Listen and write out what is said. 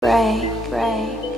break, break.